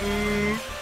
Mm.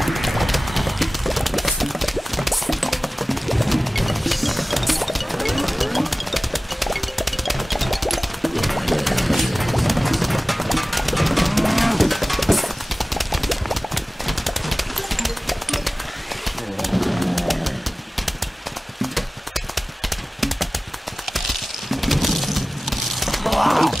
Wow.